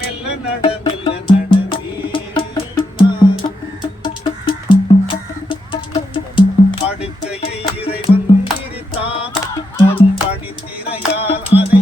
மெல்ல நட மெல்ல நடவீர். படுக்கையை இறைவன் விரித்தான் வரும் பணித்திரையால் அதை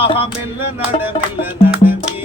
ஆஹா மெல்ல நட நடமே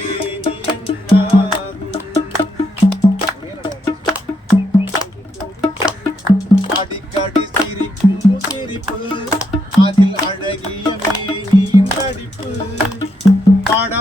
அடிக்கடி சிரிக்கும் சிரிப்பு. அதில் அழகிய மேனியின் நடிப்பு. பட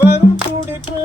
வரும் துடிப்பு.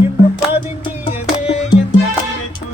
இன்று பதுங்கியதே என்ற நினைப்பு?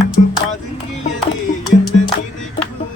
இன்று பதுங்கியதே என்ற நினைப்பு?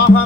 ஆஹா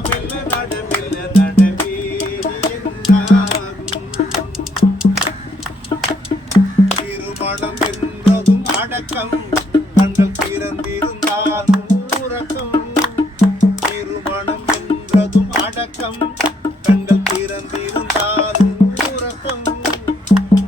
உறக்கம். கண்கள் திறந்திருந்தாலும் உறக்கம். திருமணம் என்றதும் அடக்கம். கண்கள் திறந்திருந்தாலும் உறக்கம்.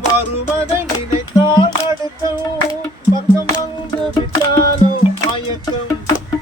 வருவதை நினைத்தால் அடுக்கம் பக்கம் வந்து விட்டாலோ மயக்கம்.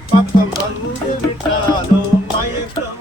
பக்கம் வந்து விட்டாலோ மயக்கம்.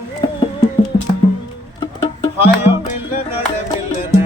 பயம் மெல்ல நடமெல்ல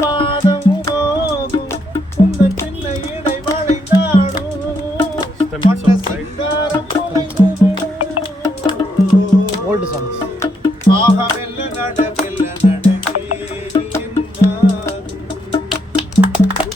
பாதம் போதும் உந்த சின்ன இடை வளைந்தாடும். மன்ன சிங்காரம் ஓல்டு சாங்ஸ்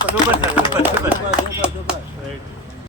சூப்பர்